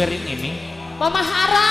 Werin ini. Mama Hara.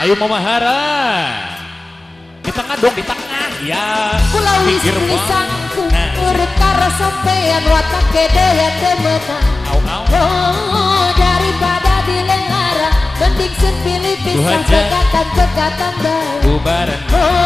Ayo Mama Hara. Di tengah dong, di tengah. Ya. Pulau pinggir istri bawah. sangku. Nah, Urut karo sampean watak gede yang demetan. au au. Oh, daripada dilengara. Mending sen pilih pisah Haja. pegatan-pegatan dah. Bubaran. Oh,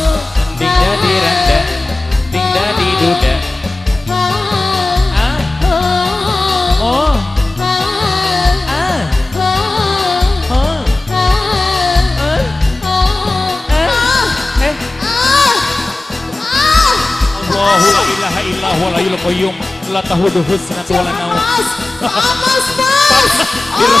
ilaha illa ilaha qayyum la tahuduhu sinatu wa la naum. Mas, mas, mas, oh,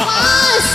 mas,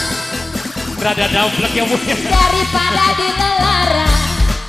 Berada double ya Bu. daripada dilelara,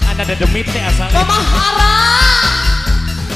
Anda ada demit teh asalnya. Mama Hara,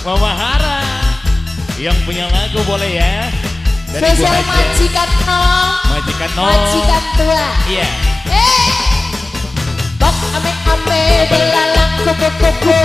Mama Hara. Yang punya lagu boleh ya. Dari spesial majikan no, Majikan no. majikan tua, Iya. eh, bok ame ame belalang kupu kupu,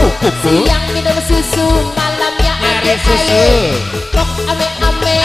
siang minum susu, malamnya Nyari ada susu. bok ame ame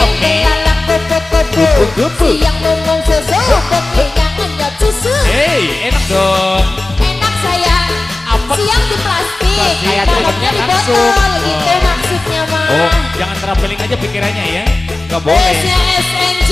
kupu kupu, Kupu-kupu. siang minum susu, kopinya anyot susu. Hey, enak dong. Enak sayang. Apa? Siang di plastik, Plastik. dalamnya di botol gitu Oh. maksudnya mah. Oh, jangan traveling aja pikirannya ya. Gak boleh. SNJ.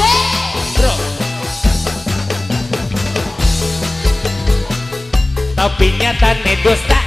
Bro. Tapi nyatane dusta.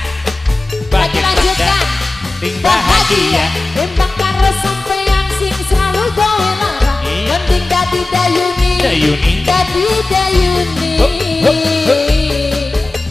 Lagi Bagian lanjutkan. rendah, Ting bahagia. Timbang karo sampean sing selalu gawe lara. Iya. Mending dadi dayuni. Dayuni. Dadi dayuni.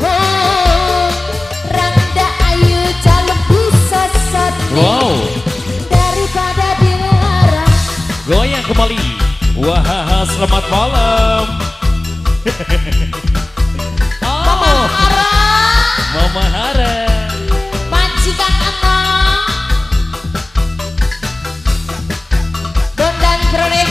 Oh, Randa ayu calon bisa sedih. Wow, Daripada dilarang. goyang kembali. Wah, selamat malam. Mama oh, Hara. Mama Hara.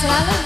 Selalu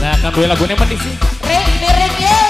Nah, kan dua lagunya mana sih? Rek mirip ya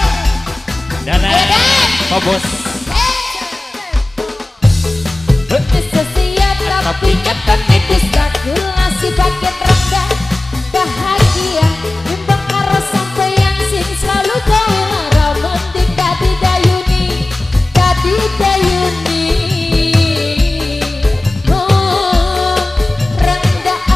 Dana, Ayo, Dan.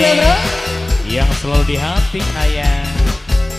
SNC Ore. bro yang selalu di hati ayah.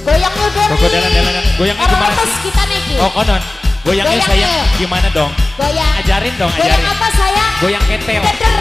Goyang yuk Dori Pokok dalan-dalan, goyangnya Orang gimana apa sih? kita nih? Oh konon, goyangnya Goyang sayang ya? gimana dong? Goyang Ajarin dong, Goyang ajarin. apa sayang? Goyang ketel. Deder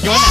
Gimana?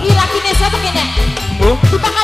Gila kini siapa kini? Uh, Dipakannya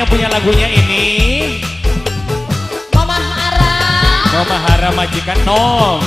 yang punya lagunya ini? Mama Hara Mama Hara majikan Nom.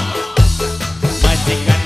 Majikan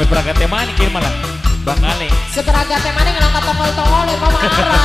sampai perangkat tema nih kirim malah. Bang Ale. Seperaga temane ngelangkat tongol-tongol ya Mama Ara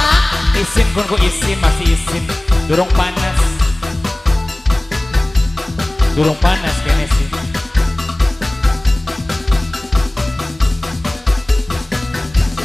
Isin kok isin, masih isin. Durung panas. Durung panas kayaknya sih.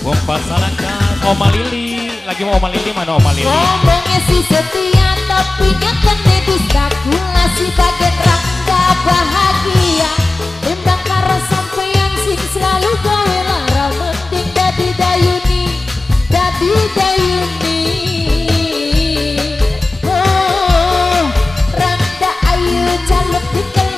Wong pasalankan Oma Lili. Lagi mau Oma Lili mana Oma Lili? Ngomongnya si setia tapi nyatanya dustaku Ngasih bagian rangga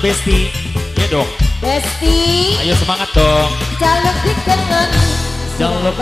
Besti. Ya dong. Besti Ayo semangat dong. Jaluk di kengen Jangan